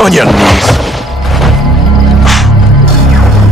On your knees.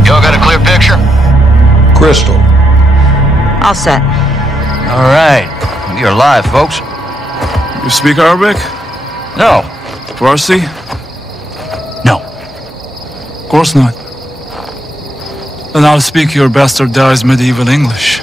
Y'all got a clear picture? Crystal. All set. All right. You're alive, folks. You speak Arabic? No. Farsi? No. Of course not. Then I'll speak your bastardized medieval English.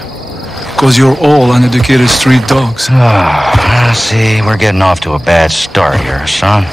Because you're all uneducated street dogs. Ah, see, we're getting off to a bad start here, son.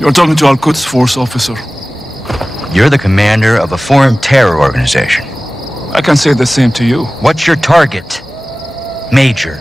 You're talking to Al Quds Force officer. You're the commander of a foreign terror organization. I can say the same to you. What's your target? Major.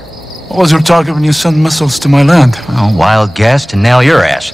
What was your target when you sent missiles to my land? Well, wild guess to nail your ass.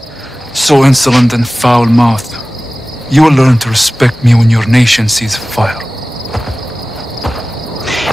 So insolent and foul-mouthed. You will learn to respect me when your nation sees fire.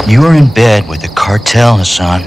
You are in bed with the cartel, Hassan.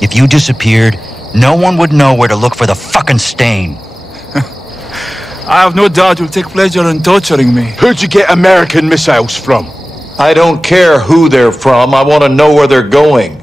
If you disappeared, no one would know where to look for the fucking stain. I have no doubt you'll take pleasure in torturing me. Who'd you get American missiles from? I don't care who they're from. I want to know where they're going.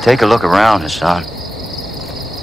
Take a look around, Hassan.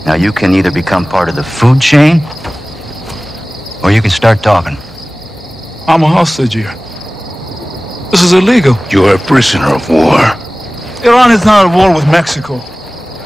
Now you can either become part of the food chain, or you can start talking. I'm a hostage here. This is illegal. You're a prisoner of war. Iran is not at war with Mexico.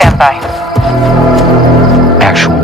Stand by. Actual.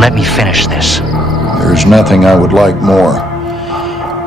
Let me finish this. There's nothing I would like more.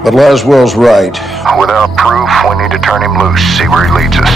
But Laswell's right. Without proof, we need to turn him loose, see where he leads us.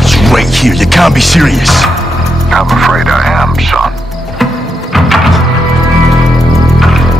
It's right here. You can't be serious. I'm afraid I am, son.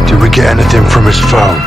Did we get anything from his phone?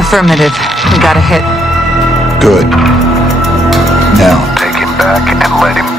Affirmative. We got a hit. Good. Now, Take him back and let him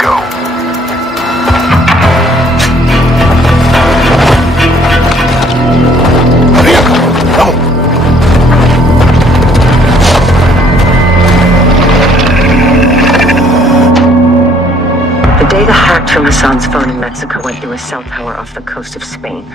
Hassan's phone in Mexico went through a cell tower off the coast of Spain.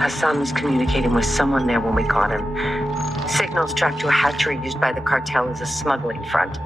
Hassan was communicating with someone there when we caught him. Signals tracked to a hatchery used by the cartel as a smuggling front.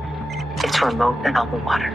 It's remote and on the water.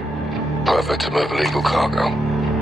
Perfect to move illegal cargo.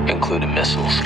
including missiles.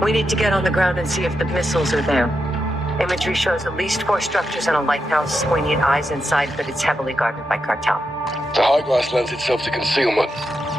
We need to get on the ground and see if the missiles are there. Imagery shows at least four structures and a lighthouse. We need eyes inside, but it's heavily guarded by cartel. The high glass lends itself to concealment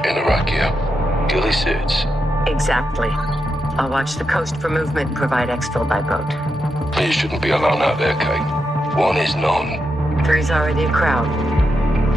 in Iraqia. Ghillie suits. Exactly. I'll watch the coast for movement and provide exfil by boat. You shouldn't be alone out there, Kate. One is none. Three's already a crowd.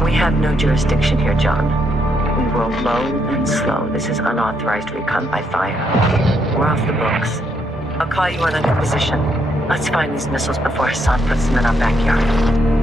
We have no jurisdiction here, John. We roll low and slow. This is unauthorized recon by fire. We're off the books. I'll call you on a new position. Let's find these missiles before Hassan puts them in our backyard.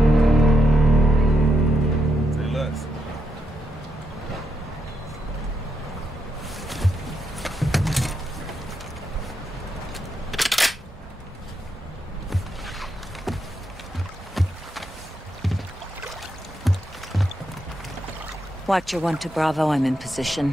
Watcher 1 to Bravo, I'm in position.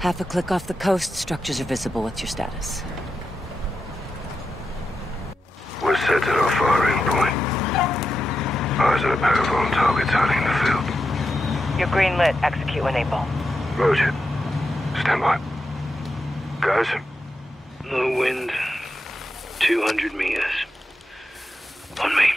Half a click off the coast, structures are visible. What's your status? We're set at our firing point. Eyes on a pair of on targets hiding in the field. You're green lit. Execute when enable. Roger. Stand by. Guys? Low wind. 200 meters. On me.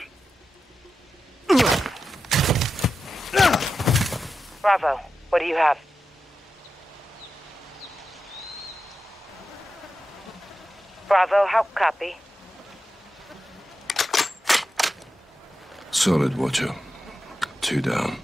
Bravo. What do you have? Bravo, how copy? Solid, Watcher. Two down.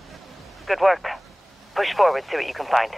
Good work. Push forward, see what you can find.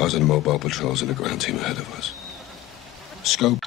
Eyes on mobile patrols and a ground team ahead of us. Scope.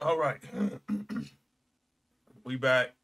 All right. we back.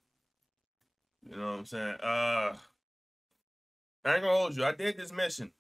You know what I'm saying? Uh I ain't gonna hold you. I did this mission.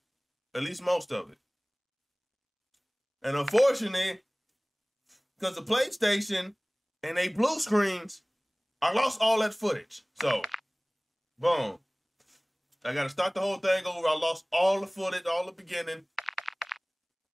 At least most of it. And unfortunately, because the PlayStation and they blue screens, I lost all that footage. So, boom. I gotta start the whole thing over. I lost all the footage, all the beginning.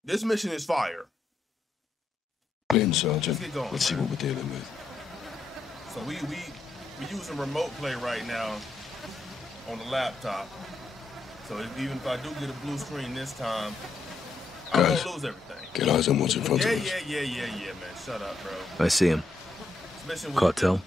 This mission is fire. In, Sergeant. Let's get going. Let's see what we're dealing with. So we we we using remote play right now on the laptop. So if, even if I do get a blue screen this time, I Guys, won't lose everything. Get eyes on what's in front Yeah, of us. yeah, yeah, yeah, yeah, man. Shut up, bro. I see him. This mission was Cartel.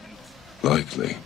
Likely.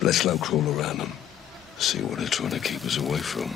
Let's slow crawl around them. See what they're trying to keep us away from.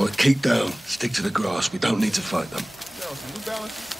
All right, keep down. Stick to the grass. We don't need to fight them. You know, some New Balances.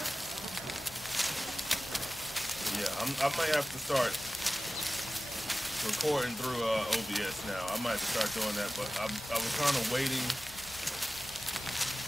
Yeah, I'm, I might have to start recording through uh, OBS now. I might have to start doing that, but I, I was kind of waiting.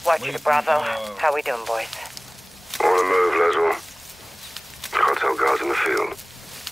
Watch Wait, to Bravo. uh, How we doing, boys? On the move, Laswell. Cartel guards in the field.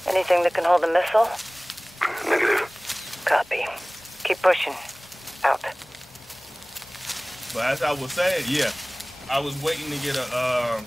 Anything that can hold a missile? Negative. Copy. Keep pushing. Out. But as I was saying, yeah, I was waiting to get a. Uh,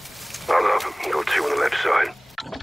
Hold up. You got two on the left side.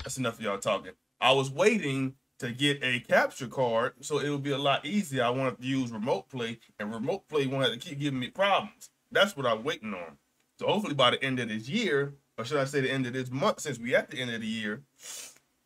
that's enough of y'all talking. I was waiting to get a capture card, so it would be a lot easier. I wanted to use remote play, and remote play wanted to keep giving me problems. That's what I'm waiting on. So hopefully by the end of this year, or should I say the end of this month, since we at the end of the year,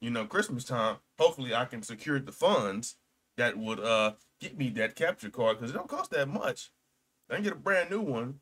you know, Christmas time, hopefully I can secure the funds that would uh get me that capture card because it don't cost that much. I can get a brand new one.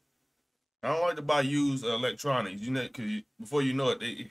I don't like to buy used electronics, you know, because before you know it, they,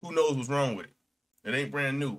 who knows what's wrong with it? It ain't brand new.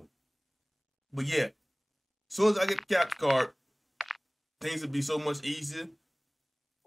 But yeah, as soon as I get the capture card, things will be so much easier,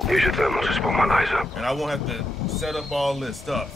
Use your thermal to spot my laser. and I won't have to set up all this stuff.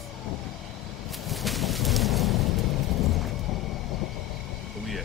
Oh yeah.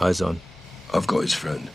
Eyes on. I've got his friend.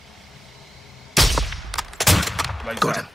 Like Got that. him.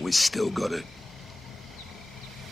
We still got it.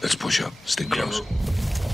Let's push up. Stick Yeah, close. re-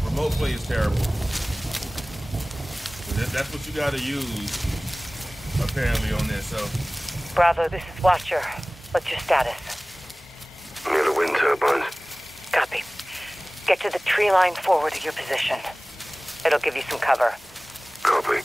remote play is terrible. That- That's what you got to use, apparently, on this. So, Bravo, this is Watcher. What's your status? Near the wind turbines. Copy. Get to the tree line forward of your position. It'll give you some cover. Copy.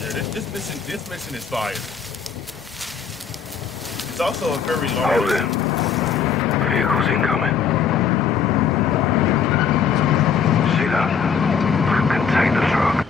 yeah, this, this mission, this mission is fire. It's also a very long Hold mission. it. Vehicles incoming. See that? Can take the truck.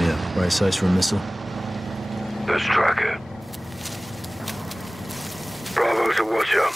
Yeah, right size for a missile. Let's track it. Bravo to Watcher.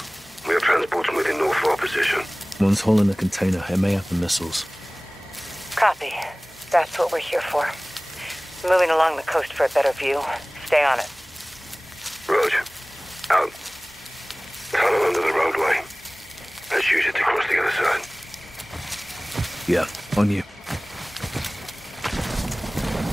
We have transports within north for our position. One's hauling a container. It may have the missiles. Copy. That's what we're here for. Moving along the coast for a better view. Stay on it. Roger. Out. Tunnel under the roadway. Let's use it to cross the other side. Yeah, on you.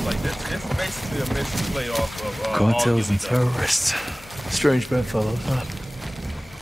Like this, it's basically a mission play off of uh, Cartels and Ghillied Up. terrorists. Strange bedfellows, huh?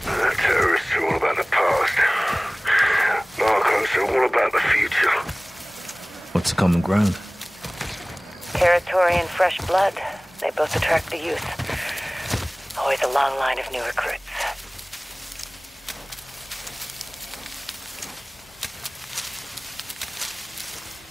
Uh, terrorists are all about the past. Narcos are all about the future. What's the common ground? Territory and fresh blood. They both attract the youth. Always a long line of new recruits.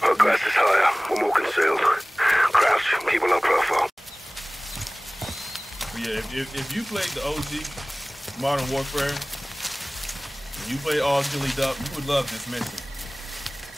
Our glass is higher. We're more concealed. Crouch. Keep a low profile. But yeah, if, if, if you played the OG Modern Warfare, and you play all Ghillied Up, you would love this mission.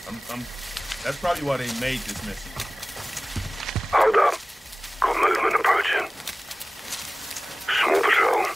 I'm, I'm, that's probably why they made this mission. Hold up. Got movement approaching. Small patrol.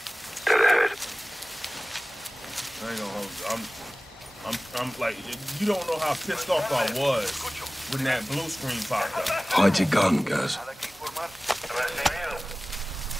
Dead ahead. I ain't gonna hold you. I'm, I'm, I'm like, you don't know how pissed off I was when that blue screen popped up. Hide your gun, Gaz.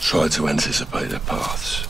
Try to anticipate their paths.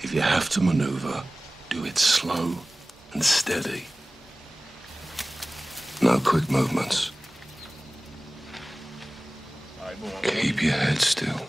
If you have to maneuver, do it slow and steady. No quick movements. Keep your head still.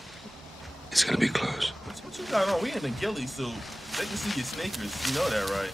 It's gonna be close. What, you got on? We in the ghillie suit. They can see your sneakers. You know that, right?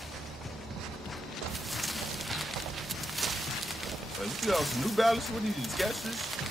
Like, you got some New Balance? What are these Skechers?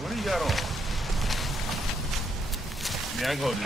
What do you got on? Yeah, I go to.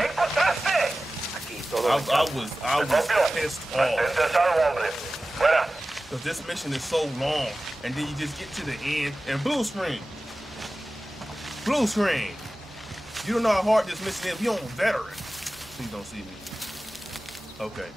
I, I was I was pissed off. Cause this mission is so long, and then you just get to the end and blue screen. Blue screen. You don't know how hard this mission is. You on veteran. Please don't see me. Okay.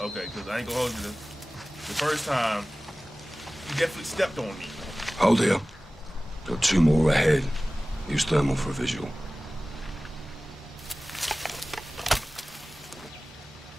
Okay, because I ain't gonna hold you. The, the first time, you definitely stepped on me. Hold here. Got two more ahead. Use thermal for a visual.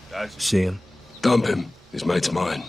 Gotcha. See him? Dump him. His mate's mine.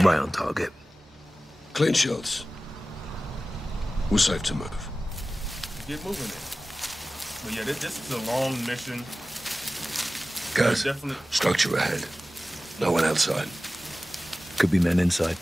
Right on target. Clean shots. We're safe to move. Get moving it. But yeah, this, this is a long mission. Guys, Definitely. structure ahead. No one outside. Could be men inside.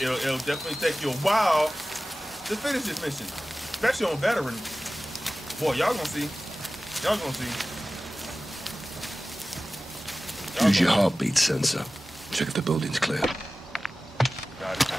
It'll, it'll definitely take you a while to finish this mission, especially on veteran. Boy, y'all gonna see. Y'all gonna see. Use your heartbeat sensor. Check if the building's clear. Got it.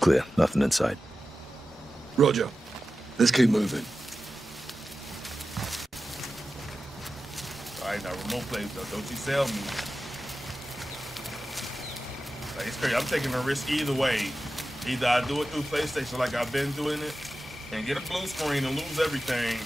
Clear. Nothing inside. Roger. Let's keep moving. All right, now remote play though. Don't you sell me. Like it's crazy. I'm taking a risk either way. Either I do it through PlayStation like I've been doing it, and get a blue screen and lose everything,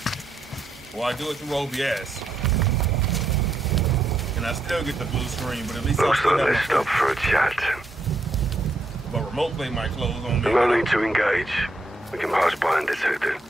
or I do it through OBS. And I still get the blue screen, but at least I Looks still like they stopped for a chat. But remote play might close on me. No need to engage. We can pass by undetected.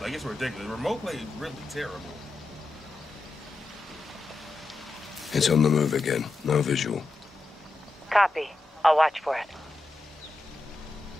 Like it's ridiculous. Remote play is really terrible. It's on the move again. No visual. Copy. I'll watch for it.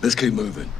Let's keep moving.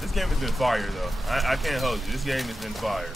This game has been fire though. I, I can't hold you. This game has been fire.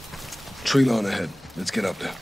Tree line ahead. Let's get up there.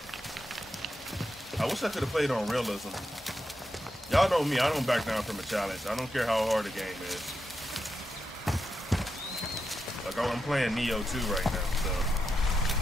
I wish I could have played on realism. Y'all know me. I don't back down from a challenge. I don't care how hard the game is. Like I'm playing Nioh 2 right now, so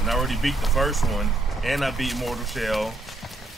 and I already beat the first one, and I beat Mortal Shell.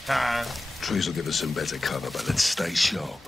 Hi. Trees will give us some better cover, but let's stay sharp.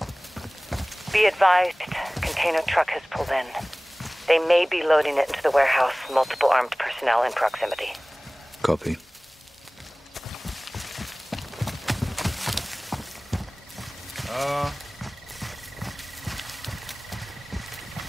Be advised, container truck has pulled in. They may be loading it into the warehouse. Multiple armed personnel in proximity. Copy. Uh.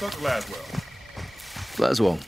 Talk to Laswell. Laswell.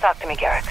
Talk to me, Garrick.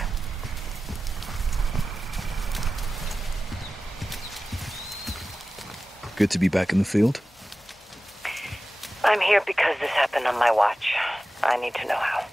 Good to be back in the field. I'm here because this happened on my watch. I need to know how.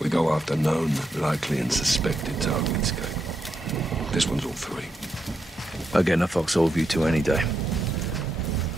We go after known, likely, and suspected targets, Kate. This one's all three. I'll get enough Fox overview to any day.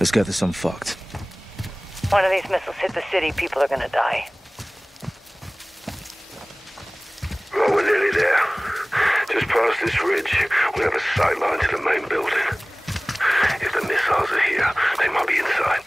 Let's get this unfucked. One of these missiles hit the city, people are gonna die. Well, we're nearly there. Just past this ridge, we have a sight line to the main building. If the missiles are here, they might be inside.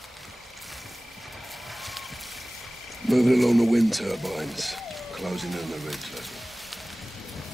Moving along the wind turbines. Closing in the ridge, Leslie.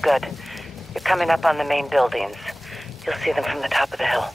Good. You're coming up on the main buildings. You'll see them from the top of the hill.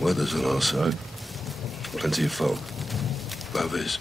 Weather's on our side. Plenty of fog. Above is.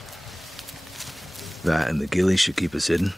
That and the ghillie should keep us hidden.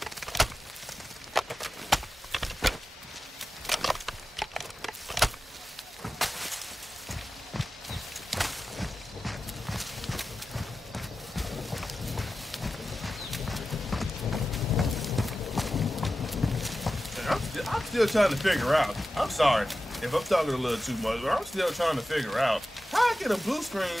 And I'm, st- I'm still trying to figure out. I'm sorry if I'm talking a little too much, but I'm still trying to figure out how I get a blue screen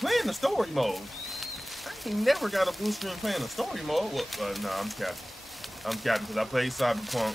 playing the story mode. I ain't never got a blue screen playing the story mode. Well, uh, no, I'm capping. I'm capping because I played Cyberpunk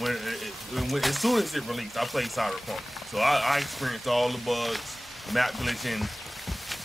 when, it, it, when as soon as it released. I played Cyberpunk, so I, I experienced all the bugs, map glitching,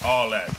all that.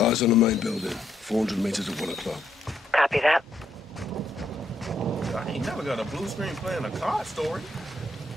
Eyes on the main building. 400 meters at 1 o'clock. Copy that. I ain't never got a blue screen playing a card story.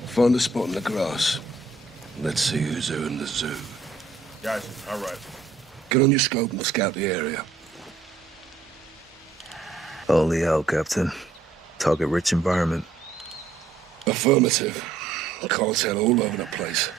Find a spot in the grass. Let's see who's who in the zoo. Gotcha. All right. Get on your scope and scout the area. Holy hell, Captain. Target rich environment. Affirmative. Cartel all over the place.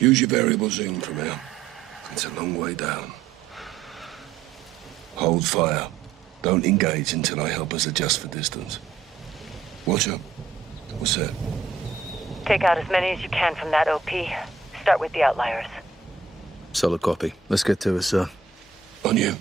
Use your variable zoom from here. It's a long way down. Hold fire. Don't engage until I help us adjust for distance. Watch up. What's that? Take out as many as you can from that OP. Start with the outliers. Solid copy. Let's get to it, sir. On you.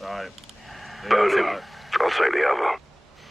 All right. Burn him. I'll take the other.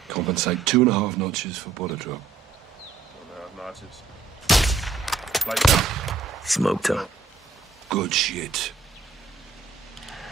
Compensate two and a half notches for bullet drop. Two and a half notches. Like that. Smoked him. Good shit.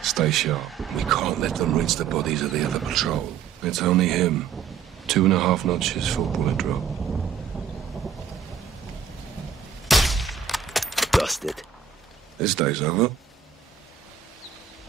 Stay sharp. We can't let them rinse the bodies of the other patrol. It's only him. Two and a half notches for bullet drop. Dusted. This day's over.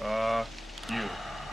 Uh, you.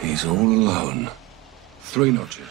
He's all alone. Three notches.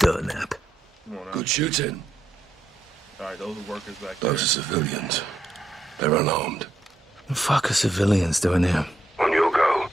Dirt nap. Come on now. Good shooting. All right, those are workers back Those are civilians. They're unarmed. The fuck are civilians doing here? On your go.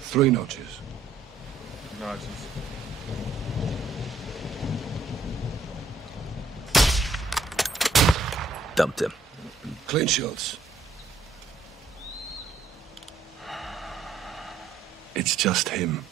Three notches. Notches. Dumped him. Clean shots. It's just him.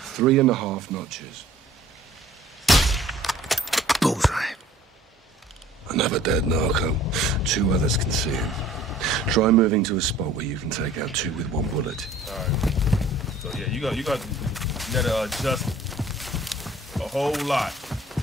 Three and a half notches. Bullseye. Another dead narco. Two others can see him. Try moving to a spot where you can take out two with one bullet. All right. So yeah, you got you got you uh, gotta adjust a whole lot.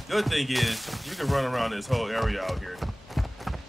Good thing is you can run around this whole area out here.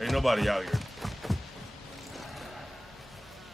Ain't nobody out here.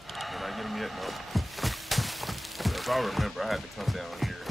Did I get him yet? No. If I remember, I had to come down here.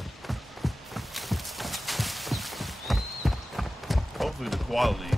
Hopefully the quality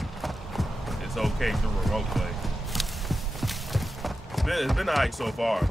is okay through a remote play. It's been, it's been alright so far.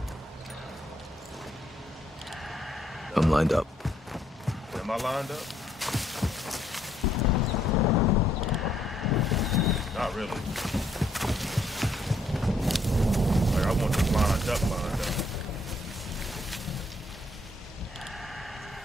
I'm lined up. Am I lined up? Not really. Like I want them lined up, lined up.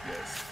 Yes.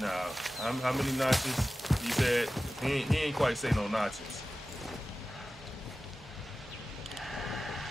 Now, how, how many notches? He said he ain't, he ain't quite say no notches.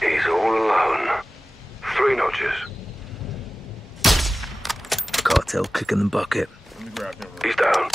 He's all alone. Three notches. Cartel kicking the bucket. Let me grab him. He's down.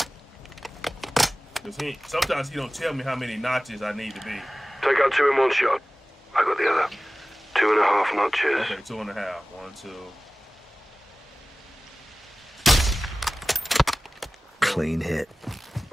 Cause he sometimes he don't tell me how many notches I need to be. Take out two in one shot. I got the other. Two and a half notches. Okay, two and a half. One, two. Clean hit.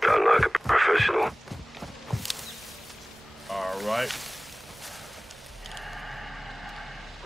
Done like a professional. All right.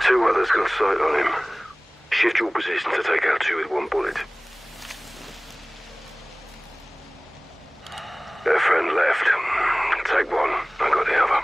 Two others got sight on him. Shift your position to take out two with one bullet. Their friend left. Take one. I got the other.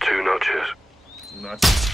Two notches. Two notches.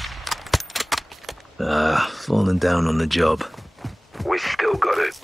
Down on the job. We still got it.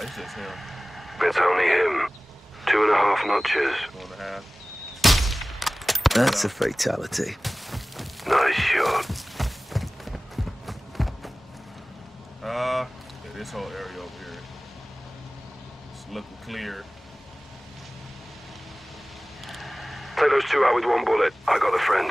It's just him. It's only him. Two and a half notches. Two and a half. That's a fatality. Nice shot. Uh, yeah, this whole area over here. It's looking clear. Take those two out with one bullet. I got a friend.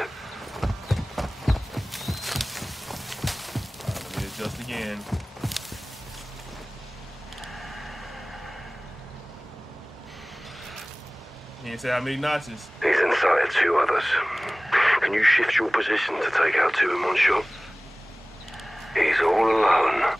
Right, let me adjust again. Didn't say how many notches. He's inside two others. Can you shift your position to take out two in one shot? He's all alone.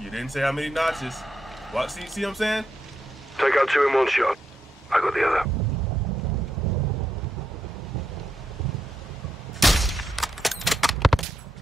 You didn't say how many notches. What? See, see what I'm saying? Take out two in one shot. I got the other.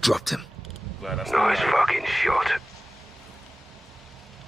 Dropped him. Glad I Nice that. fucking shot.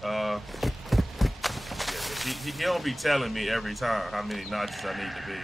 Uh, yeah, He, he, he don't be telling me every time how many notches I need to be.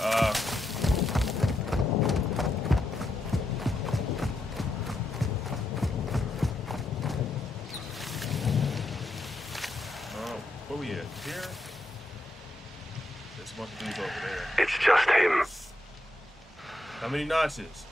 Uh, oh, where we at? Here? There's a bunch of dudes over there. It's just him. How many notches?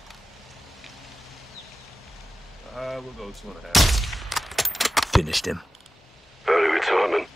Uh, we'll go two and a half. Finished him. Early retirement.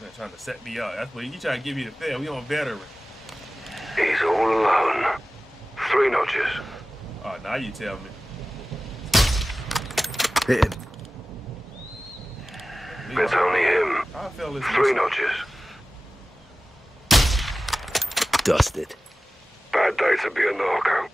He's trying to set me up. That's what he trying to give me the fair. We on veteran. He's all alone. Three notches. Oh, now you tell me. Hit him. It's only him. I feel this. Three notches. Dusted. Bad day to be a narco.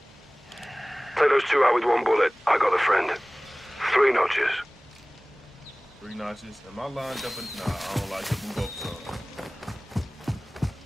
Take those two out with one bullet. I got a friend. Three notches. Three notches. Am I lined up in? Nah, I don't like it. Move up some.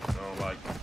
I don't like it.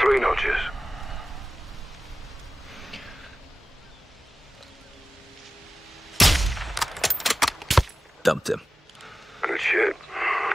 Three notches. Dumped him. Good shit.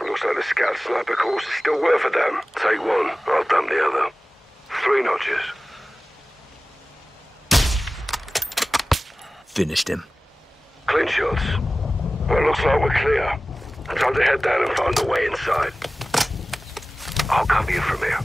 Looks like the scout sniper course is still worth a damn. Take one, I'll dump the other. Three notches. Finished him. Clean shots. Well, looks like we're clear. Time to head down and find a way inside. I'll cover you from here.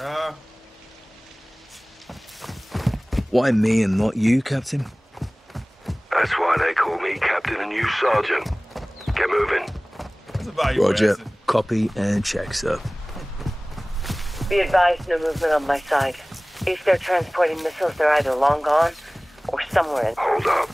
Ah, Why me and not you, Captain? That's why they call me Captain and you Sergeant. Get moving. that's about you, Roger. Acid. Copy and check, sir. Be advised, no movement on my side. If they're transporting missiles, they're either long gone or somewhere in. Hold up.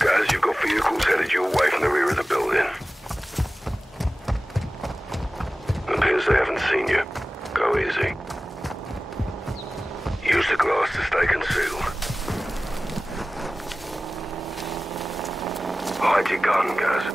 Guys, you've got vehicles headed your way from the rear of the building. Appears they haven't seen you. Go easy. Use the glass to stay concealed. Hide your gun, guys.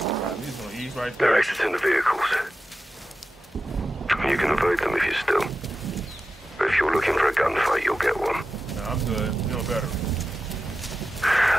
Alright, we just gonna ease right They're there. exiting the vehicles. You can avoid them if you're still. But if you're looking for a gunfight, you'll get one. Nah, I'm good. On veteran.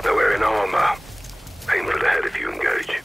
They're wearing armor. Aim for the head if you engage.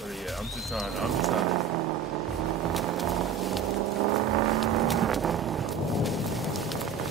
But yeah, I'm just trying. I'm just trying.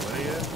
Where they at?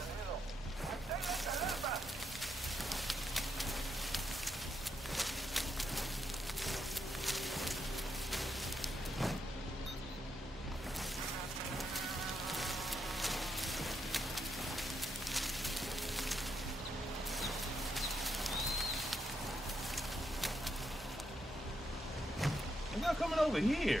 They're not coming over here.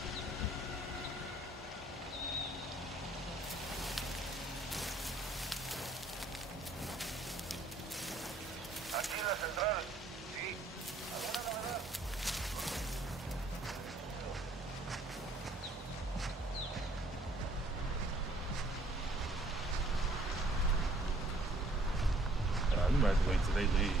Uh, we might have to wait till they leave.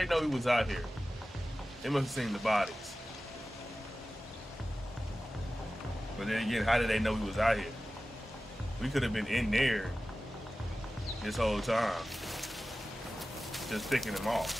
They know he was out here? They must have seen the bodies. But then again, how did they know he was out here? We could have been in there this whole time. Just picking him off.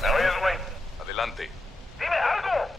¿Me oyes, güey? Adelante. ¡Dime algo!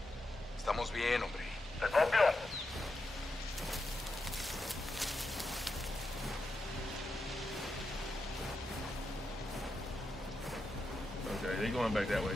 Estamos bien, hombre. Te copio. Okay, they going back that way.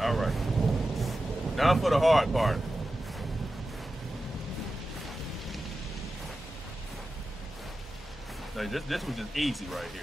All right. Now for the hard part. Like this, this was just easy right here.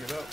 get up.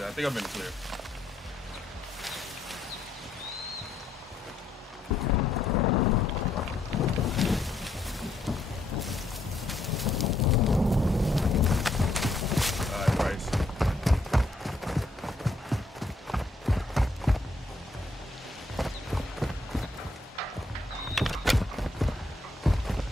Okay, I think I'm in the clear.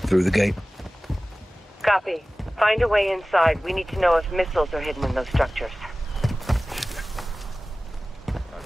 Through the gate. Copy. Find a way inside. We need to know if missiles are hidden in those structures.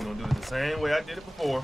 I'm gonna do it the same way I did it before.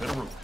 To the roof.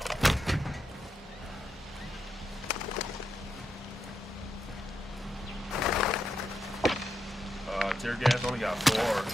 Uh, tear gas only got four,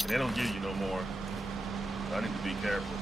and they don't give you no more. So I need to be careful.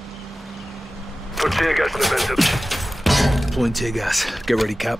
Put tear gas in the vents. Deploying tear gas. Get ready, Cap.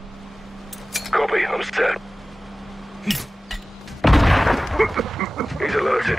Copy, I'm set. He's alerted.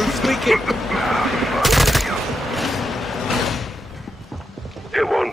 Roof's leaking. Hit one.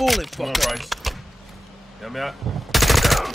Sky's falling, Come on. Price. Help me out. Down.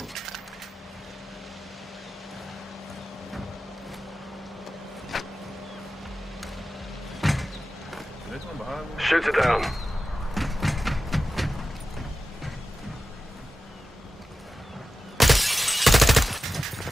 Is there someone behind me? Shoot it down.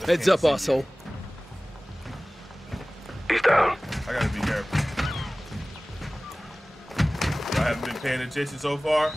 Heads up, asshole. He's down. I gotta be careful. Y'all haven't been paying attention so far.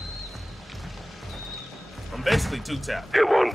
I'm basically two tapped. Hit one.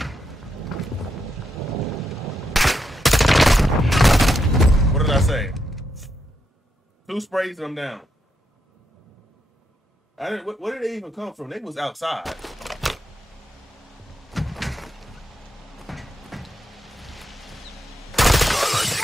What did I say? Two sprays and I'm down. I didn't. Where, where did they even come from? They was outside.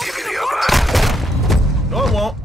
Give you the upper hand. No, it won't.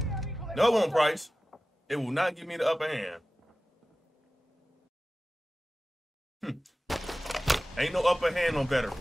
No, it won't, Price. It will not give me the upper hand. Ain't no upper hand on veteran.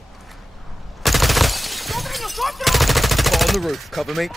On the roof. Cover me.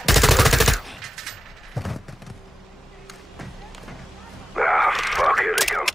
Ah, fuck, here they come.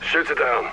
Shoot it down.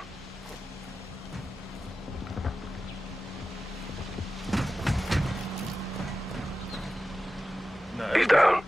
Nah, He's it, down.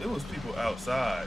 it was people outside.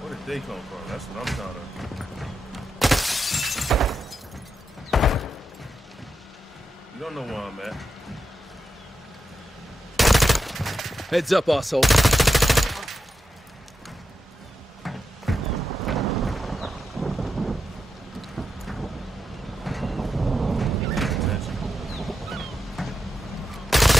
Where did they come from? That's what I'm trying to. You don't know where I'm at. Heads up, asshole.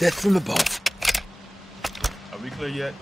Death from above. Are we clear yet?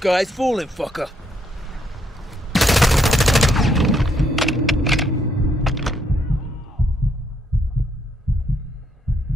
Sky's falling, fucker.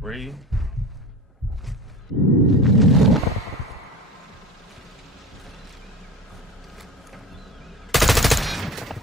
Breathe.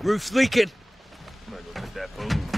Roof's leaking. I'm gonna go get that food.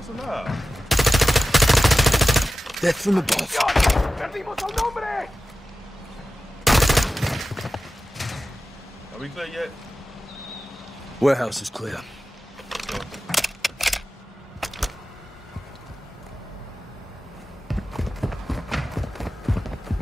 What's alive? Death from above. Are we clear yet? Warehouse is clear.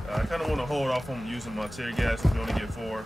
Uh, I kind of want to hold off on using my tear gas if you only get four.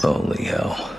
Holy hell.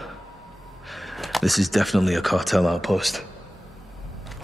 This is definitely a cartel outpost.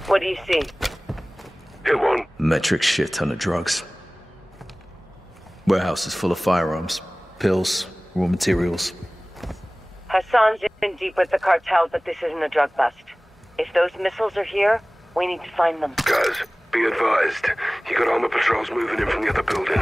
What do you see? Hit one. Metric shit ton of drugs. Warehouse is full of firearms, pills, raw materials. Hassan's in deep with the cartel, but this isn't a drug bust. If those missiles are here, we need to find them. Guys, be advised. You got armor patrols moving in from the other building.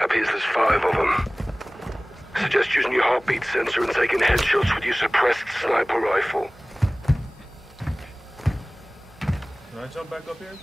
Appears there's five of them. Suggest using your heartbeat sensor and taking headshots with your suppressed sniper rifle. Can I jump back up here?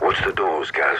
Watch the doors, guys.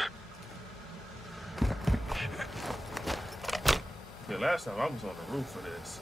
Yeah, last time I was on the roof for this.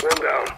One down.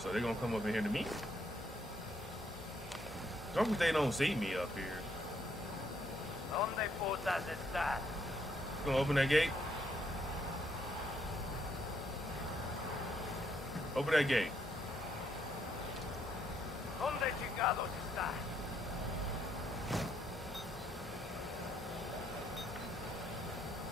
So they're gonna come up in here to me? As long as they don't see me up here. ¿Dónde putas estás? Gonna open that gate? Open that gate. ¿Dónde chingados estás?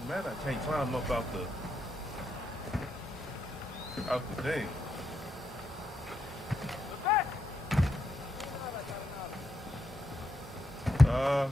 I'm mad I can't climb up out the out the thing. Uh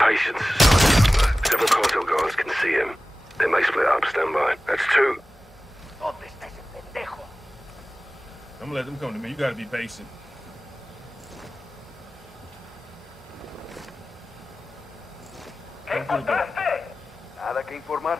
Patience. Several cartel guards can see him. They may split up. Stand by. That's two. ¿Dónde está ese pendejo? I'm gonna let them come to me. You gotta be patient. Come through the door. Nada que informar.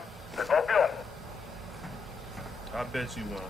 I bet you won't.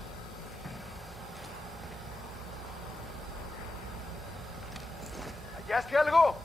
¿Hallaste algo?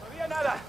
Todavía nada.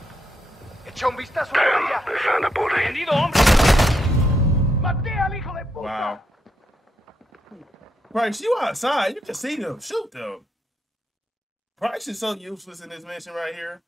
Echa un vistazo por allá. They found a body. ¡Entendido, hombre! ¡Maté al hijo de puta! Wow. Price, you outside. You can see them. Shoot them. Price is so useless in this mission right here.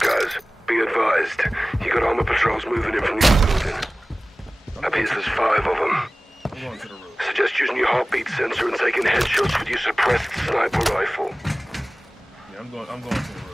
Guys, be advised. You got armor patrols moving in from the other building. Appears there's five of them. I'm going to the roof. Suggest using your heartbeat sensor and taking headshots with your suppressed sniper rifle. Yeah, I'm going. I'm going to the roof.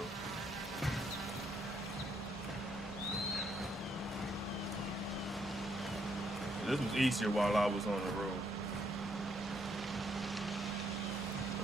Easier while I was on the road.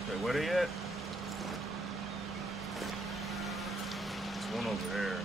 Okay, where they at? There's one over there.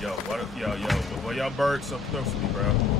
Yo, what? Yo, yo, well, y'all birds some stuff for me, bro.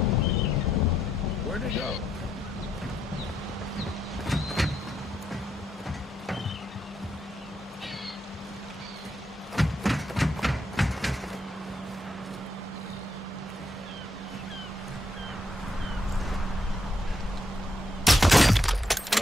Where'd they go?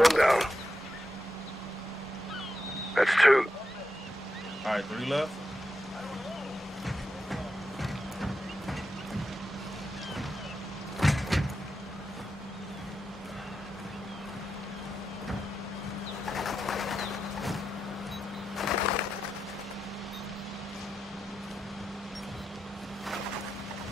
One down. That's two. All right, three left.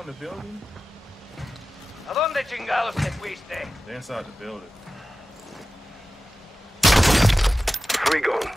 In the building? ¿A dónde chingados te fuiste? They inside the building. Three gone.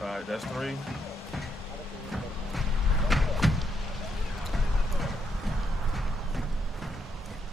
All right, that's three.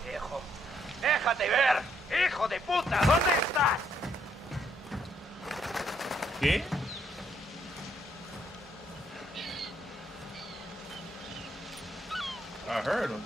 Hijo. Déjate ver. Hijo de puta, ¿dónde estás? ¿Qué? I heard him.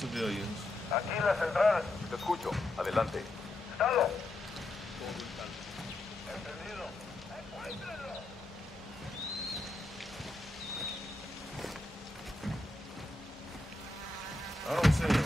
civilians. Aquí la central. Te escucho. Adelante. Estado. Entendido. Encuéntrenlo. I don't see him.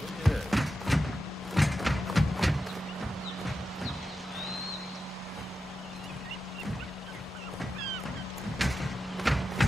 Where he at?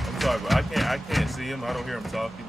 I'm sorry, but I can't I can't see him. I don't hear him talking.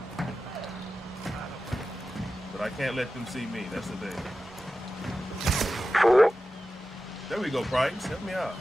But I can't let them see me. That's the thing. Four. There we go, Price. Help me out.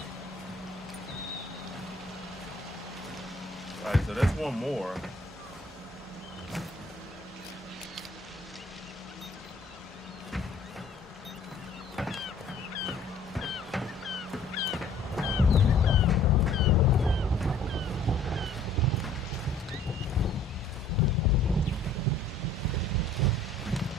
Alright, so that's one more.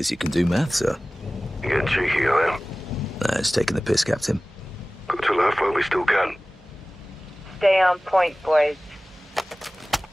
Appears you can do math, sir. You getting cheeky, I am. Nah, it's taking the piss, Captain. Got to laugh while we still can. Stay on point, boys.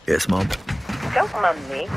Yes, Mom. Don't mum me.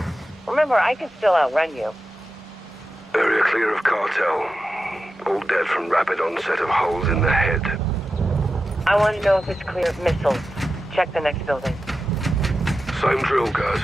Remember, I can still outrun you. Area clear of cartel. All dead from rapid onset of holes in the head. I want to know if it's clear of missiles. Check the next building. Same drill, guys.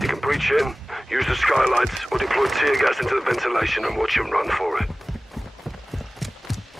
You can breach in, use the skylights, or deploy tear gas into the ventilation and watch him run for it.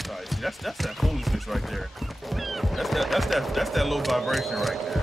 Alright, see, that's that's that foolishness right there. That's that that's that that's that low vibration right there.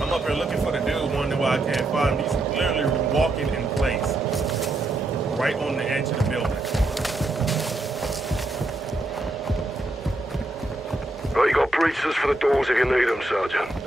I'm up here looking for the dude, wondering why I can't find him. He's literally walking in place, right on the edge of the building. Right, you got breaches for the doors if you need them, Sergeant.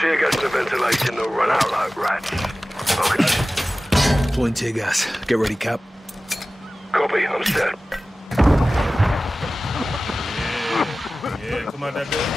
Tear gas the ventilation, they'll run out like rats. Okay. Deploying tear gas. Get ready, Cap. Copy, I'm set. Yeah, come out that building.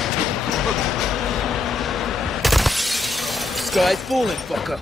Sky's falling, fucker.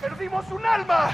¡Perdimos un alma!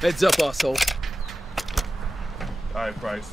Heads up, asshole. All right, Price.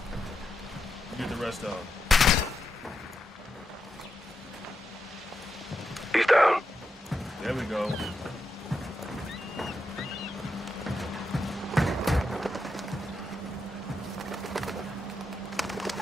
You get the rest of them. He's down. There we go.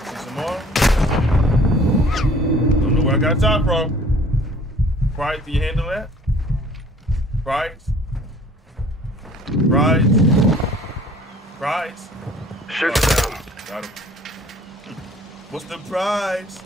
See some more? Don't know where I got time from. Price, do you handle that? Price? Price? Price? Shoot down. Got him. What's the prize?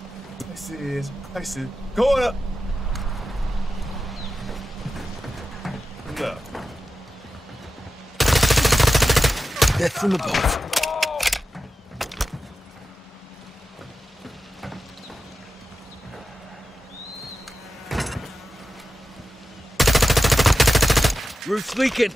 I says, I said, go up. Look. Death from above. Roof's leaking.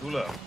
Cool up.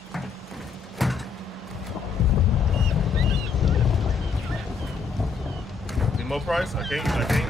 Price? I can't, I can't.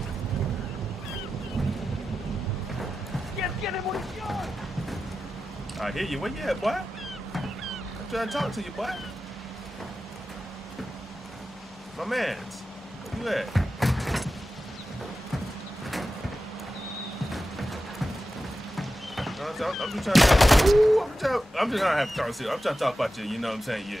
I'm trying to talk about you. You know what I'm saying? Your,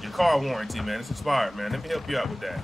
your car warranty, man. It's expired, man. Let me help you out with that.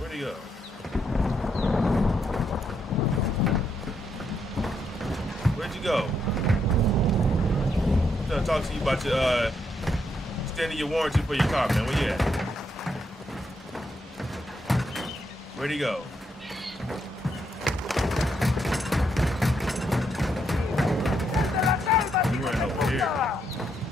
Where'd he go? Where'd you go? I'm trying to talk to you about your uh extending your warranty for your car, man. Where you at? Where'd he go? Here.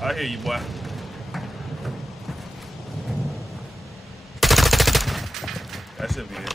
I hear you, boy. That should be it.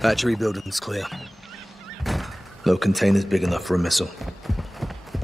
Battery building's clear. No containers big enough for a missile.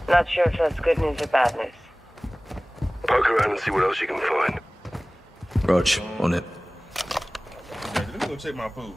Not sure if that's good news or bad news. Poke around and see what else you can find. Rog, on it. Okay, let me go check my food.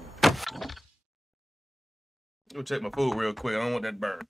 Go check my food real quick. I don't want that burn.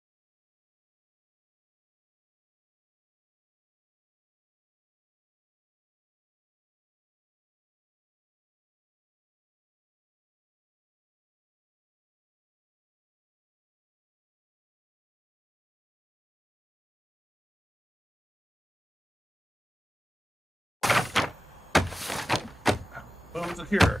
Boom secure.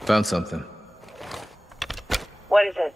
Found something. What is it?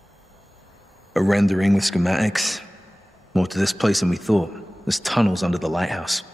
A rendering with schematics. More to this place than we thought. There's tunnels under the lighthouse.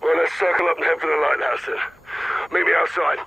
Well, let's circle up and head for the lighthouse then. Meet me outside.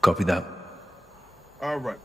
Copy that. All right.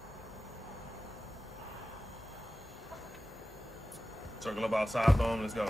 Circle up outside, boom. Let's go.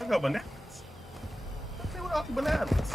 Look at bananas. Say what else bananas?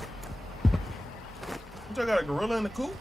What y'all got a gorilla in the coop?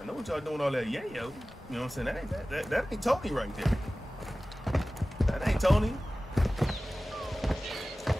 I know what y'all doing all that yayo. You know what I'm saying? That ain't that, that, that ain't Tony right there. That ain't Tony.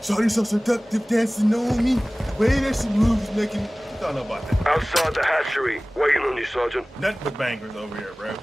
Shorty so seductive dancing on me. The way that she moves is making me. You don't know about that. Outside the hatchery, waiting on you, Sergeant. Nothing but bangers over here, bro. All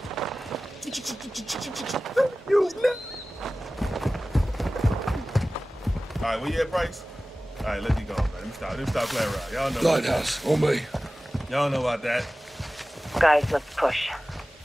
right, where you at, Price? All right, let me go, man. Let me stop. Let me stop playing around. Y'all know. Lighthouse, on me. Y'all know about that. Guys, let's push.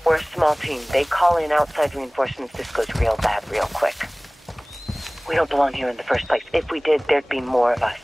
We're a small team. They call in outside reinforcements. This goes real bad real quick. We don't belong here in the first place. If we did, there'd be more of us.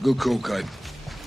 Good call, Kate.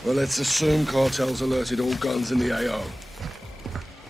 Well, let's assume cartels alerted all guns in the AO.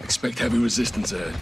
Expect heavy resistance ahead.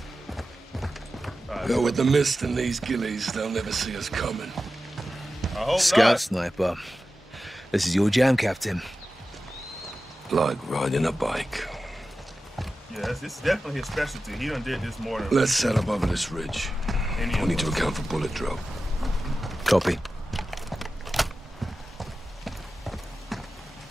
Though with the mist and these gillies, they'll never see us coming. I hope Scout not. sniper. This is your jam, Captain. Like riding a bike. Yeah, this, this is definitely his specialty. He done did this more than Let's set up over this ridge. any We need to account for bullet drop. Copy.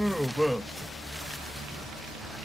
Oh, bro.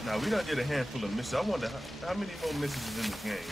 Now we done did a handful of missions. I wonder how, how many more missions is in this game.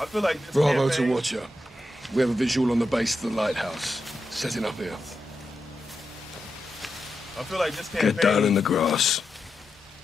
I feel like this Bravo campaign, to Watcher. We have a visual on the base of the lighthouse. Setting up here. I feel like this campaign Get down in the grass.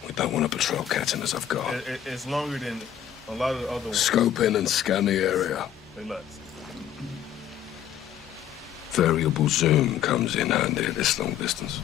We don't want a patrol catching us off guard. i- i- is longer than a lot of the other ones. Scope in and scan the area. Variable zoom comes in handy at this long distance.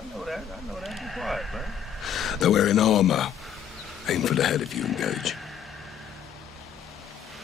I know that. I know that. Be quiet, man. They're wearing armor. Aim for the head if you engage.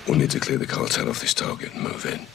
We'll need to clear the cartel off this target and move in.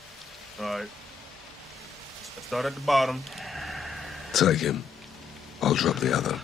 All right. Start at the bottom. Take him. I'll drop the other.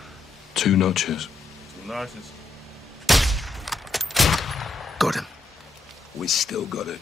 Two notches. Two notches. Got him. We still got it.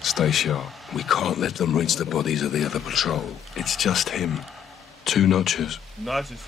Stay sharp. We can't let them reach the bodies of the other patrol. It's just him. Two notches. Notches.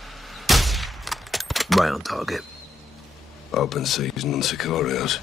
Right on target. Open season on Sicarios.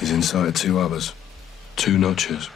He's inside two others. Two notches.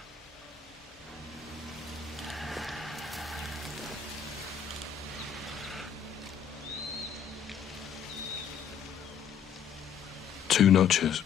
Two notches.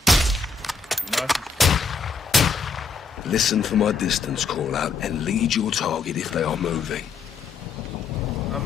Listen for my distance call out and lead your target if they are moving.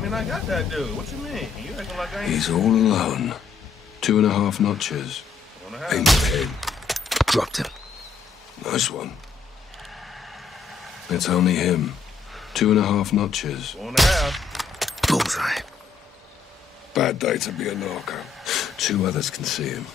I mean, I got that dude. What you mean? You acting like I ain't. He's all alone. Two and a half notches. One and a half. Aim for head. Dropped him. Nice one. It's only him. Two and a half notches. One and a half. Bullseye. Bad day to be a narco. Two others can see him.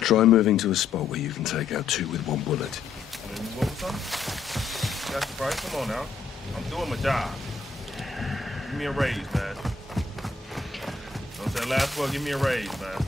Try moving to a spot where you can take out two with one bullet. Move. That's the price. Come on now. I'm doing my job. Give me a raise, man. Don't say last one, Give me a raise, man.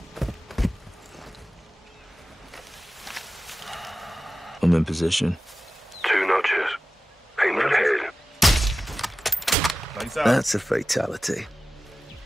I'm in position. Two notches. Aim for the head. Lights out. That's a fatality.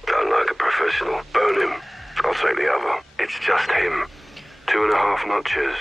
Done like a professional. Burn him. I'll take the other. It's just him. Two and a half notches.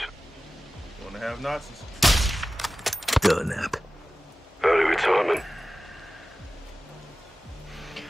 One and a half notches. Durnap. Early retirement.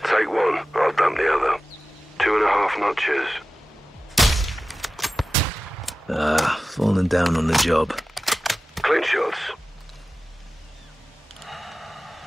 Take one. I'll dump the other. Two and a half notches. Ah, falling down on the job. Clean shots.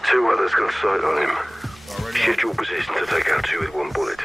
Two others got sight on him. Already on. Schedule position to take out two with one bullet.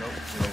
Nope. zero.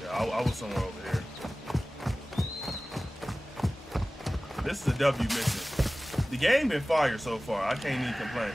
Yeah, I, I was somewhere over here. This is a W mission. The game been fire so far. I can't even complain.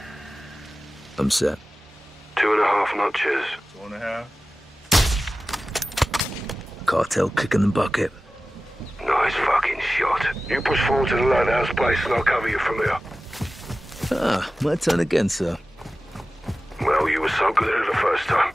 I'm set. Two and a half notches. Two and a half. Cartel kicking the bucket. Nice fucking shot. You push forward to the lighthouse base and I'll cover you from here. Ah, my turn again, sir. Well, you were so good at it the first time.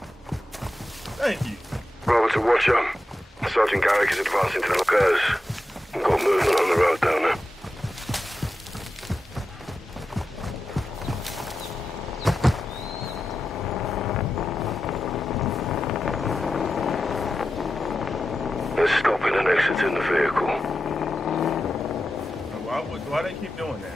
Thank you. Robert to watch up. Sergeant Garrick is advancing to the lockers. We've got movement on the road down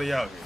somebody out here?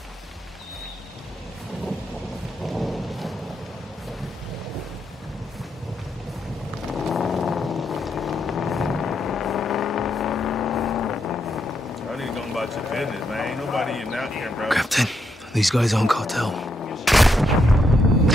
I need to go about your business, man. Ain't nobody in out here, bro. Captain, these guys aren't cartel.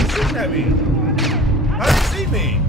Shooting at me. How they see me?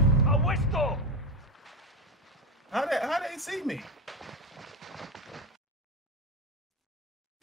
How they how they see me?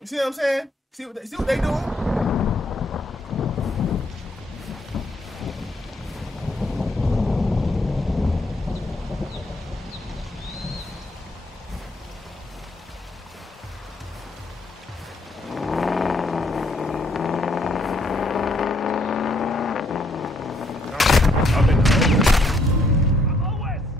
You see what I'm saying? See what they see what they doing?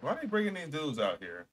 Why are they bringing these dudes out here?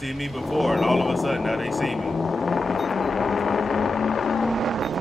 So see me before, and all of a sudden now they see me.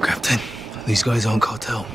Captain, These guys aren't cartel.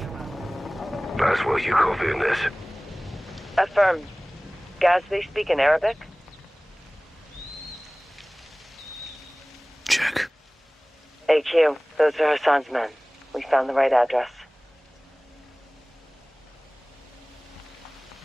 Laswell, you copying this? Affirm. Gaz, they speak in Arabic? Check. AQ, those are Hassan's men. We found the right address.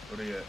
Where they at?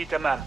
see the.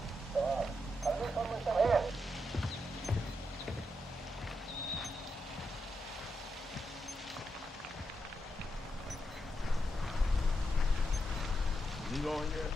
You going yet?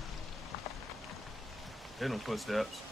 They no footsteps.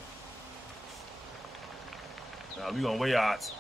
Now we gonna weigh odds.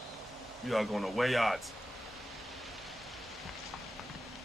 We are gonna weigh odds.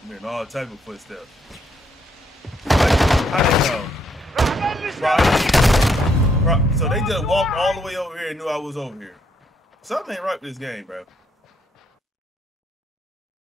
I mean, all type of footsteps. How they know? Right. So they just walked all the way over here and knew I was over here. Something ain't right with this game, bro.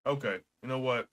Okay, you know what?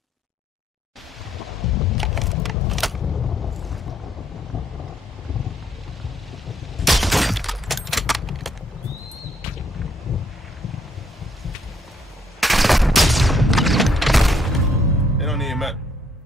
It don't even matter.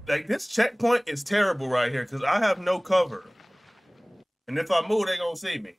Like this checkpoint is terrible right here because I have no cover. And if I move, they gonna see me.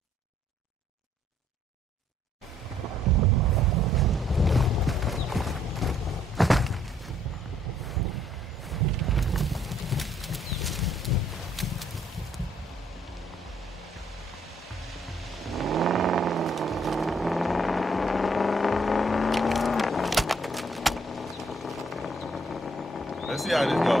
Let's see how this goes.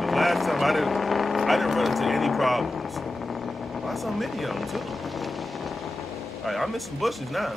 The last time I didn't, I didn't run into any problems. Why so many of them too? All right, I'm missing bushes now.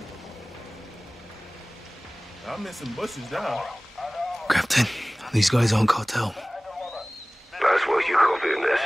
I'm missing bushes now. Captain, these guys aren't cartel. Laswell, you copying this?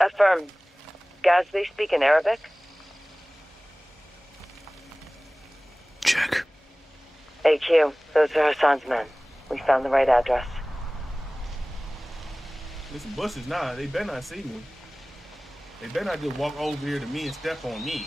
Affirm. Gaz, they speak in Arabic? Check. AQ, those are Hassan's men. We found the right address. Missing bushes now. They better not see me. They better not just walk over here to me and step on me.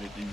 Let these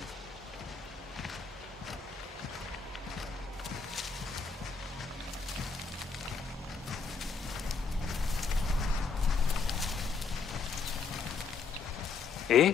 Eh?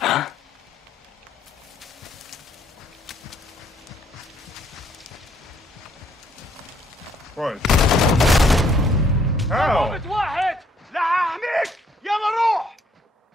Huh? Right. How?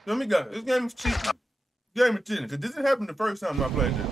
Let me go. This game is cheating. Game is cheating, because this didn't happen the first time I played this.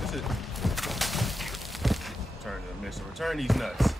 That's it. Turn the mission. Return these nuts.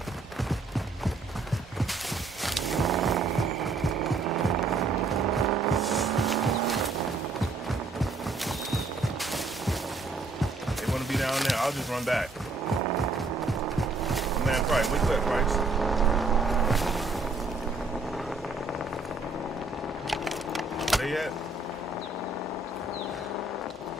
I'll just run back. Oh, man, Price, you at, Price? Where they at?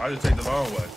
I'll just take the long way.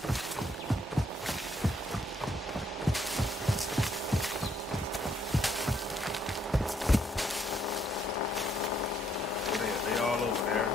Where they at? They all over there.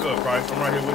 Good, I'll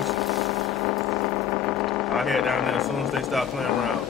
head down there as soon as they stop playing around.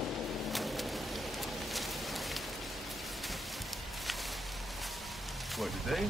What, did they?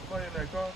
Somebody in that car?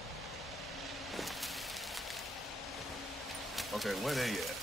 Okay, where they at?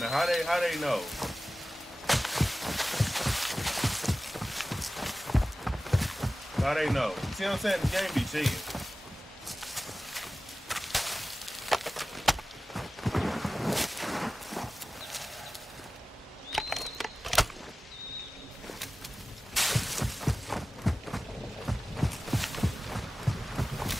Now how they know? How they know? See what I'm saying? The game be cheating.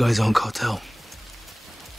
Guys aren't cartel.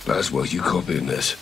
Laswell, you copying this?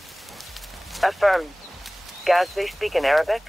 Affirm. Gaz, they speak in Arabic?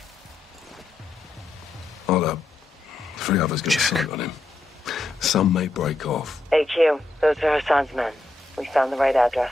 Hold up. Three others got a sight on him. Some may break off. AQ, those are Hassan's men. We found the right address.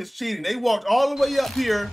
Is cheating. They walked all the way up here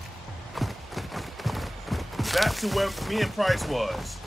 back to where me and Price was.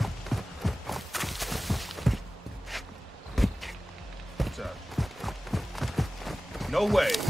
No way. So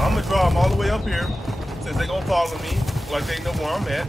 I'm gonna draw them all the way up here since they gonna follow me like they know where I'm at.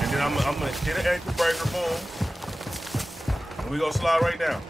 And then I'm, I'm gonna hit an ankle breaker, boom. We gonna slide right down.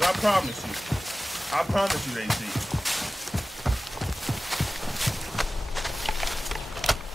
I promise you. I promise you they see.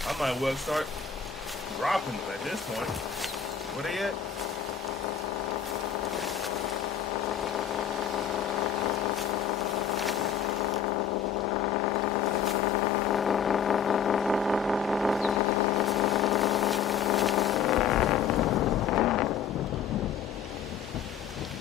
I might well start dropping them at this point. Where they at?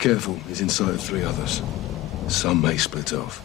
Careful, he's inside of three others. Some may split off.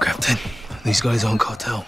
Captain, these guys aren't cartel.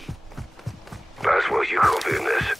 Laswell, you copying this?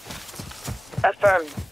Affirm.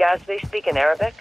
Gaz, they speak in Arabic?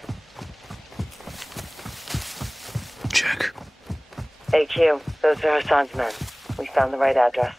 Check. AQ, those are Hassan's men. We found the right address.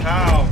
How?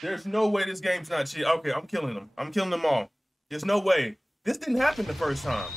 There's no way this game's not cheating. Okay, I'm killing them. I'm killing them all. There's no way. This didn't happen the first time.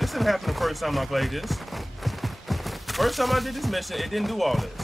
This didn't happen the first time I played this. First time I did this mission, it didn't do all this.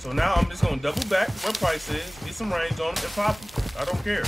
So now I'm just gonna double back where Price is, get some range on him, and pop him. I don't care.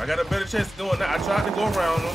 I got a better chance of doing that. I tried to go around them.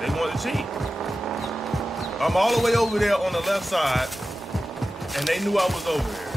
They wanted to cheat. I'm all the way over there on the left side, and they knew I was over there.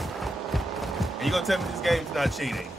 And you're gonna tell me this game's not cheating?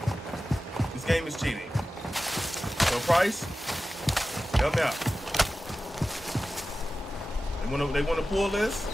This game is cheating. So Price, help me out. They wanna they wanna pull this?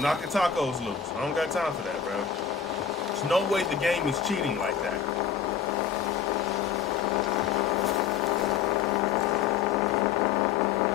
Knocking tacos loose. I don't got time for that, bro. There's no way the game is cheating like that.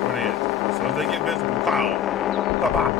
What is? As soon as they get visible, pow, pow, pow.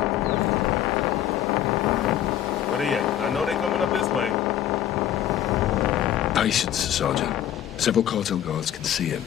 What are they at? I know they coming up this way. Patience, Sergeant. Several cartel guards can see him.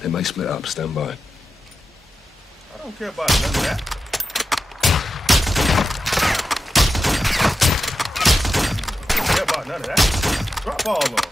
They may split up. Stand by. I don't care about none of that. I about none of that. Drop all of them.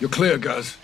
You're clear, guys.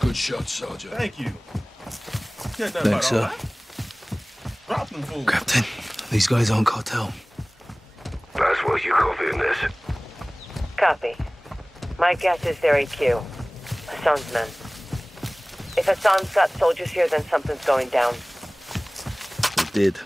Good shot, Sergeant. Thank you. Thanks, sir. that. Drop them fools. Captain, these guys aren't cartel. Laswell, you copying this? Copy. My guess is they're AQ. Hassan's men. If Hassan's got soldiers here, then something's going down. It did.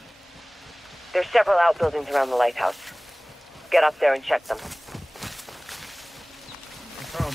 There's several outbuildings around the lighthouse. Get up there and check them.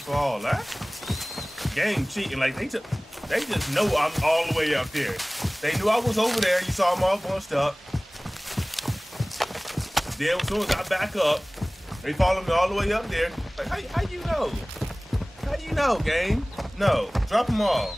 For all that. Game cheating. Like they took, they just know I'm all the way up there. They knew I was over there. You saw them all bunched up. Then as soon as I back up, they follow me all the way up there. Like, how, how you know? How you know, game? No, drop them all.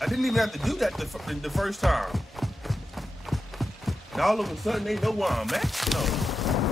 I didn't even have to do that the, fir- the first time. Now all of a sudden they know where I'm at? No.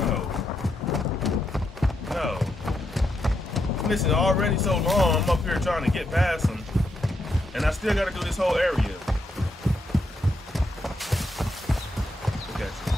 No. No. Listen, already so long, I'm up here trying to get past them. And I still gotta do this whole area. Look at you.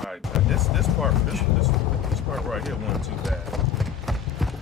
Alright, this this part this this this part right here wasn't too bad.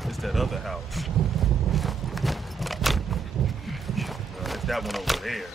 It's that other house. It's that one over there.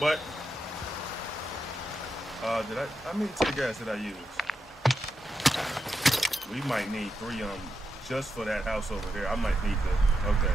But uh, did I? How many tear gas did I use? We might need three of them just for that house over there. I might need to. Okay.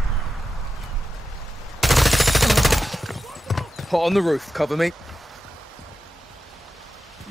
Hot on the roof. Cover me.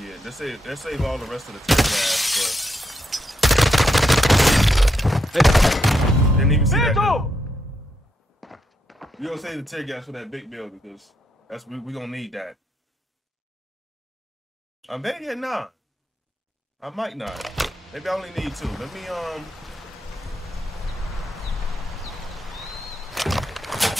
Yeah, let's save, let's save all the rest of the tear gas, but didn't even see that. building. We gonna save the tear gas for that big building because that's we we gonna need that. I may get not. I might not. Maybe I only need two. Let me um.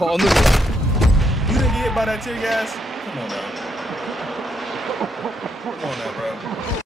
On the. You didn't get hit by that tear gas? Come on now. Come on now, bro.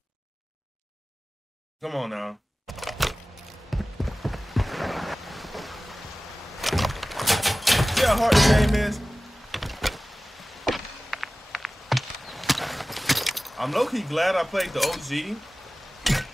Glad I played the OG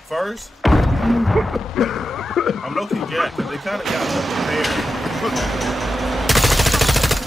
first. I'm looking at glad because they kind of got me prepared.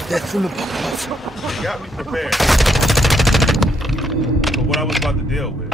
Death from above. They got me prepared for what I was about to deal with.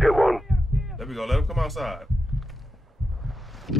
Hit one. There we go. Let him come outside. I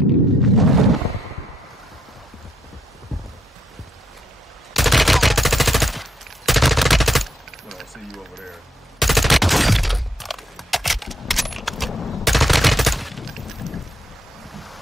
don't see you over there.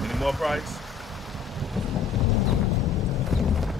Any more price.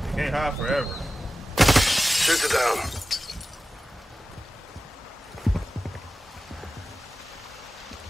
You can't hide forever. Shoot it down.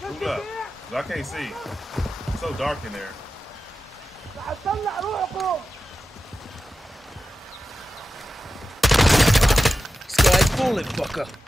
Move up. I can't see. It's so dark in there. Sky falling, fucker.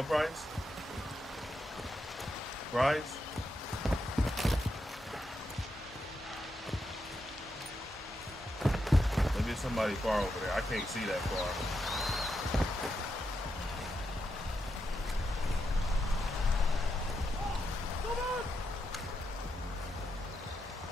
More price? Price? Maybe it's somebody far over there. I can't see that far.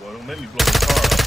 Well, don't make me blow the car up.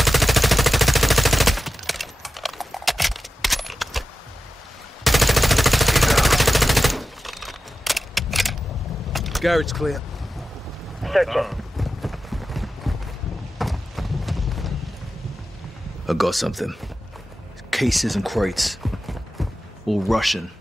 Garage clear. Search it. I got something. Cases and crates. All Russian.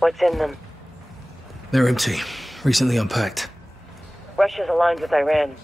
What's in them? They're empty. Recently unpacked. Russia's aligned with Iran.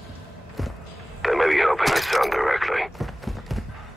They may be helping us Hassan directly.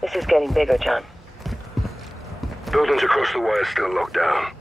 This is getting bigger, John. Buildings across the way are still locked down.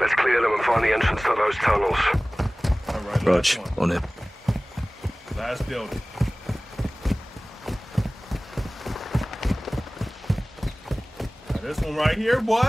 Let's clear them and find the entrance to those tunnels. Right, on it. Last building. Now this one right here, boy.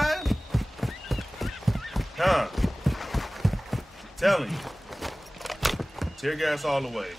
Huh. Telling you. Tear gas all the way.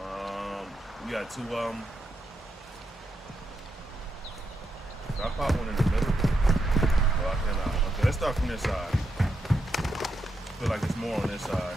Um, we got two, um. Did I pop one in the middle? Oh, I cannot. Okay, let's start from this side. Feel like it's more on this side.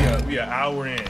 We are, we are hour in.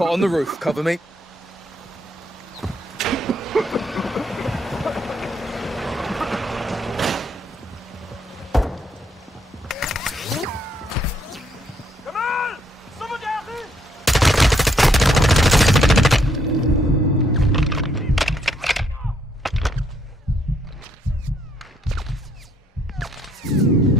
On the roof. Cover me.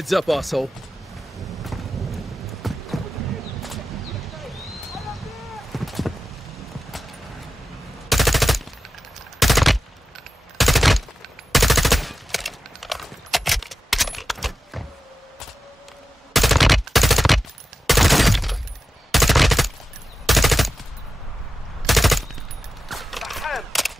Heads up, asshole.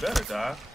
Better die.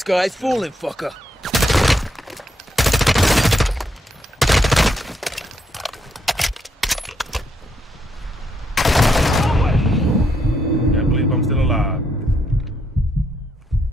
Sky's falling, fucker. Can't believe I'm still alive.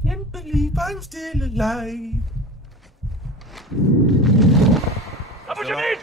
Can't believe I'm still alive. Up what you need!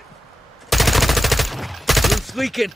Roof's leaking.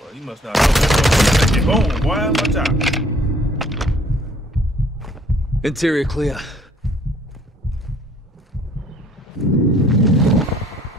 Well, you must not know. That's your bone, boy. Watch out. Interior clear.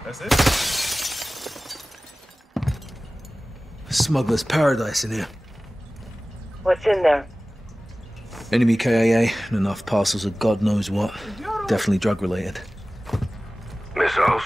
That's it. Smuggler's paradise in here. What's in there? Enemy KIA and enough parcels of God knows what. Definitely drug related. Missiles?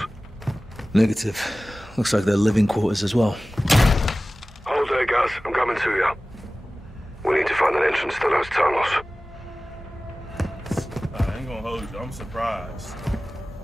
Negative. Looks like they're living quarters as well. Hold there, guys. I'm coming to you. We need to find an entrance to those tunnels. I ain't gonna hold you. I'm surprised.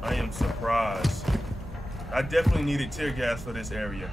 I am surprised. I definitely needed tear gas for this area.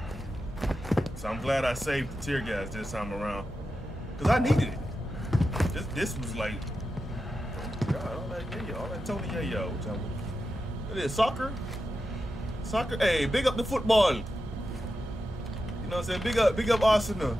So I'm glad I saved the tear gas this time around. Because I needed it. This, this was like. God, all that yayo, all that Tony yayo. which I'm- What is it, soccer? Soccer? Hey, big up the football. You know what I'm saying? Big up, big up Arsenal.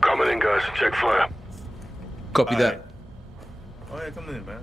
Coming in, guys. Check fire. Copy that. Oh yeah, come in, man.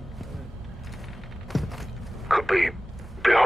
Could be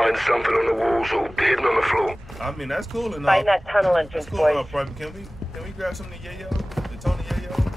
behind something on the walls or hidden on the floor. I mean, that's cool and all. Find that tunnel entrance, That's cool and all, boys. Private. Can we can we grab some of the yayo? The Tony yayo?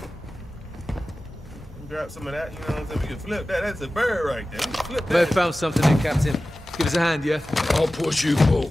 Grab some of that? You know what I'm saying? We can flip that. That's a bird right there. We can flip May have found something there, Captain. Give us a hand, yeah? I'll push you, Paul.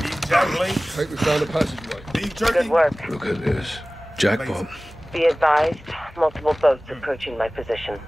Beef jack blade, I think we found a passageway. beef jerky. Good work. Look at this. Jackpot. Be advised, multiple boats approaching my position.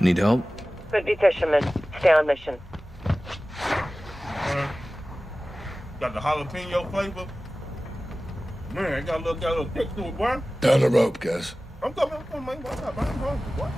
Need help? Could be fishermen. Stay on mission. Uh, got the jalapeno flavor. Man, I got a little, got a little kick to it, boy. Down the rope, guys. I'm coming, I'm coming, man. What's up, man? I'm hungry, boy.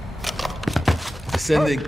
Descending.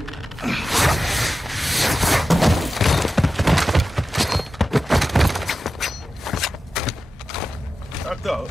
I thought.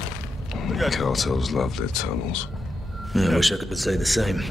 Look at Cartels love their tunnels. Yeah, I wish I could say the same.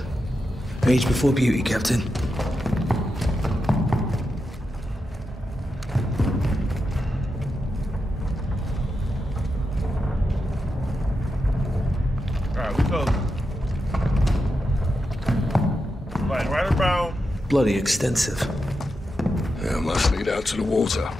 Age before beauty, Captain. Alright, we close. Like right around Bloody extensive. Yeah, must lead out to the water.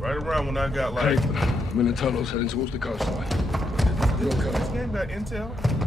right around when I got like Hey, I'm in the tunnels heading towards the coastline. You this okay? game got intel.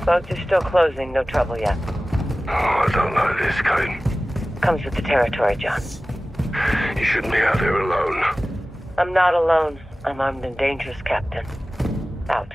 I don't think Boats are still closing. No trouble yet. Oh, I don't like this, Kate. Comes with the territory, John. You shouldn't be out there alone. I'm not alone. I'm armed and dangerous, Captain. Out.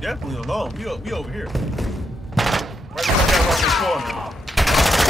definitely alone. We, o- we over here. Right around that rocket corner.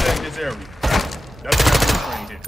Check this area. That's where that blue screen hit.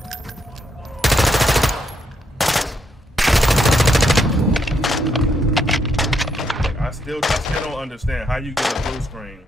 Like, I still, I still don't understand how you get a blue screen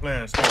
playing story.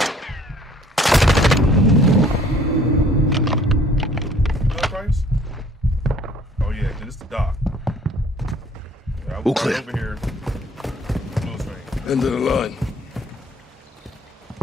Good price? Oh yeah, this is the dock. Yeah, I was All right clear. over here. Blue screen. End of the line.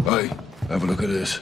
Hey, have a look at this.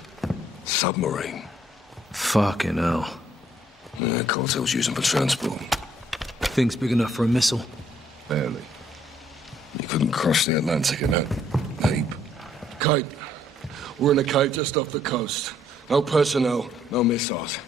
Submarine. Fucking hell. Yeah, cartels using for transport. Thing's big enough for a missile. Barely. You couldn't cross the Atlantic in that heap. Kate, we're in a kite just off the coast. No personnel, no missiles.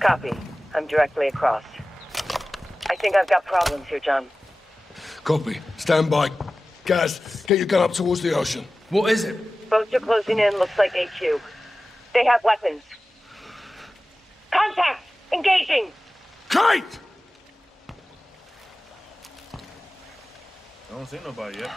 Copy. I'm directly across. I think I've got problems here, John. Copy. Stand by. Gaz, get your gun up towards the ocean. What is it? Boats are closing in. Looks like AQ. They have weapons. Contact! Engaging! Kate! I don't see nobody yet.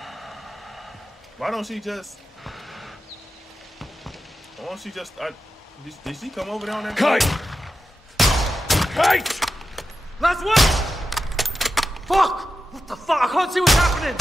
Why don't she just? Why don't she just? I, did, did she come over there on that? Kate! Kate! Last one! Fuck! What the fuck? I can't see what's happening!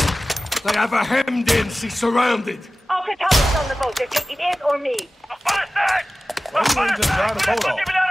They have her hemmed in. She's surrounded. All Catala's on the boat. They're taking it or me. Why don't you just drive the boat off?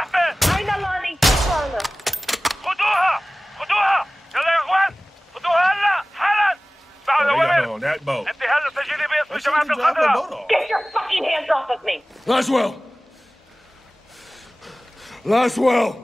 بعد Oh, yeah, وين on that boat. انت هلا سجلي باسم Why جماعة shouldn't you drive the boat الخضراء off? Get your fucking hands off of me! Laswell! Laswell!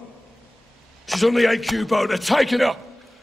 She's on the AQ boat. They're taking her.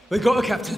They got her, Captain.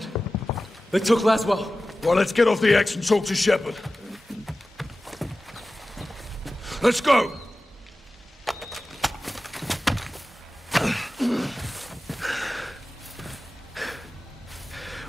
They took Laswell. Well, let's get off the X and talk to Shepard. Let's go.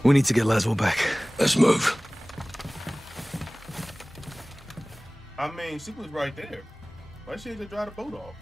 We need to get Laswell back. Let's move. I mean, she was right there. Why she just drive the boat off?